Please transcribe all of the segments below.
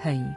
Hej.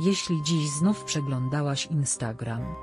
Jeśli dziś znów przeglądałaś Instagram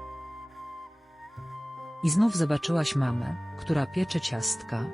i znów zobaczyłaś mamę, która piecze ciastka,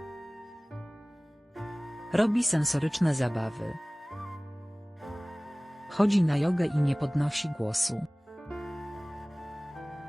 robi sensoryczne zabawy, chodzi na jogę i nie podnosi głosu,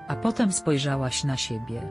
a potem spojrzałaś na siebie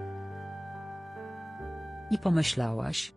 i pomyślałaś,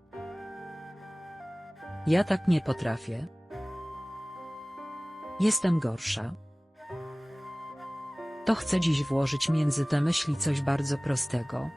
ja tak nie potrafię. Jestem gorsza. To chcę dziś włożyć między te myśli coś bardzo prostego.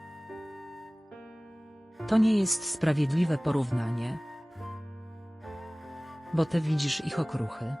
To nie jest sprawiedliwe porównanie. Bo ty widzisz ich okruchy.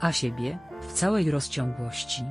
A siebie, w całej rozciągłości.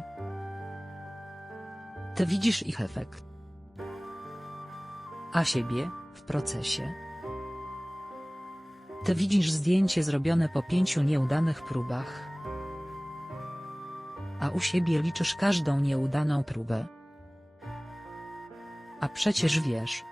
Ty widzisz ich efekt. A siebie, w procesie. Ty widzisz zdjęcie zrobione po pięciu nieudanych próbach. A u siebie liczysz każdą nieudaną próbę. A przecież wiesz,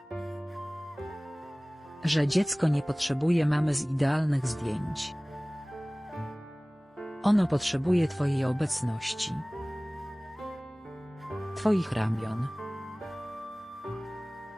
że dziecko nie potrzebuje mamy z idealnych zdjęć. Ono potrzebuje Twojej obecności. Twoich ramion.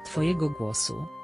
Twojego głosu.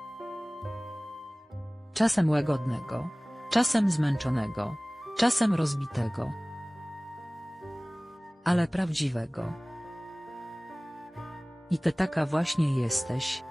Czasem łagodnego, czasem zmęczonego, czasem rozbitego. Ale prawdziwego. I ty taka właśnie jesteś.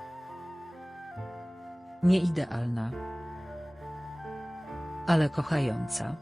Nieidealna. Ale kochająca.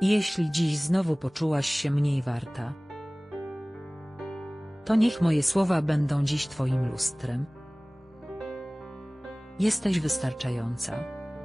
Jeśli dziś znowu poczułaś się mniej warta, to niech moje słowa będą dziś Twoim lustrem. Jesteś wystarczająca,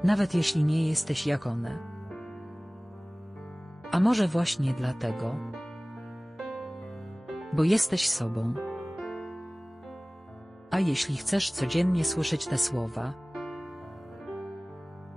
nawet jeśli nie jesteś jak one. A może właśnie dlatego, bo jesteś sobą. A jeśli chcesz codziennie słyszeć te słowa,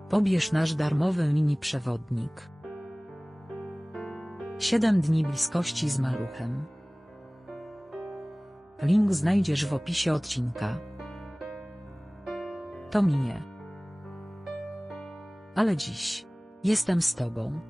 pobierz nasz darmowy mini przewodnik. 7 dni bliskości z maluchem. Link znajdziesz w opisie odcinka. To minie. Ale dziś jestem z tobą.